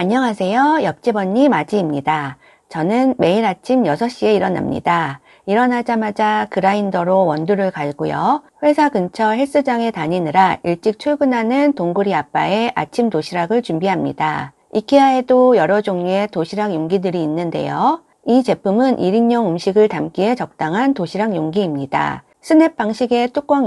안녕하세요. 옆집 언니 마지입니다. 저는 매일 아침 6시에 일어납니다. 일어나자마자 그라인더로 원두를 갈고요. 회사 근처 헬스장에 다니느라 일찍 출근하는 동구리 아빠의 아침 도시락을 준비합니다. 이케아에도 여러 종류의 도시락 용기들이 있는데요. 이 제품은 1인용 음식을 담기에 적당한 도시락 용기입니다. 스냅 방식의 뚜껑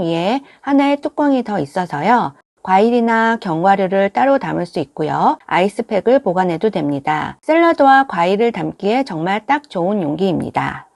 위에 하나의 뚜껑이 더 있어서요. 과일이나 견과류를 따로 담을 수 있고요. 아이스팩을 보관해도 됩니다. 샐러드와 과일을 담기에 정말 딱 좋은 용기입니다.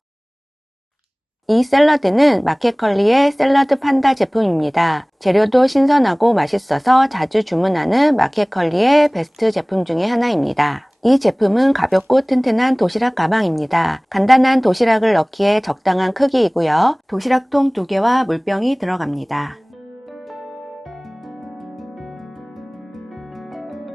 이 샐러드는 마켓컬리의 샐러드 판다 제품입니다. 재료도 신선하고 맛있어서 자주 주문하는 마켓컬리의 베스트 제품 중에 하나입니다. 이 제품은 가볍고 튼튼한 도시락 가방입니다. 간단한 도시락을 넣기에 적당한 크기이고요. 도시락통 2개와 물병이 들어갑니다.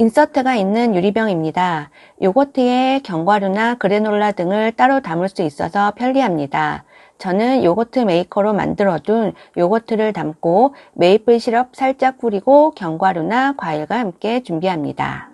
인서트가 있는 유리병입니다. 요거트에 견과류나 그래놀라 등을 따로 담을 수 있어서 편리합니다. 저는 요거트 메이커로 만들어둔 요거트를 담고 메이플 시럽 살짝 뿌리고 견과류나 과일과 함께 준비합니다.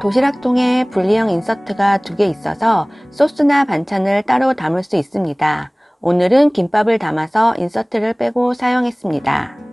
도시락통에 분리형 인서트가 두 개 있어서 소스나 반찬을 따로 담을 수 있습니다. 오늘은 김밥을 담아서 인서트를 빼고 사용했습니다.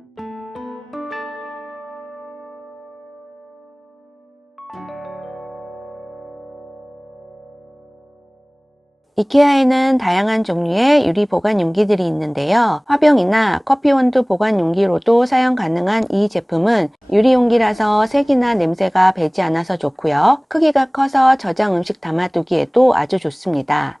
이케아에는 다양한 종류의 유리 보관 용기들이 있는데요. 화병이나 커피 원두 보관 용기로도 사용 가능한 이 제품은 유리 용기라서 색이나 냄새가 배지 않아서 좋고요. 크기가 커서 저장 음식 담아두기에도 아주 좋습니다.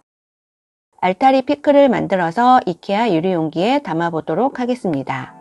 알타리 피클을 만들어서 이케아 유리 용기에 담아보도록 하겠습니다.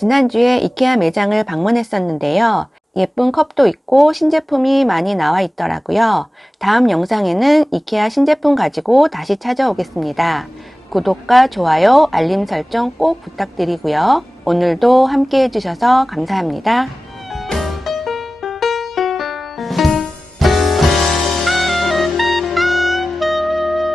지난주에 이케아 매장을 방문했었는데요. 예쁜 컵도 있고 신제품이 많이 나와 있더라고요. 다음 영상에는 이케아 신제품 가지고 다시 찾아오겠습니다. 구독과 좋아요, 알림 설정 꼭 부탁드리고요. 오늘도 함께 해주셔서 감사합니다.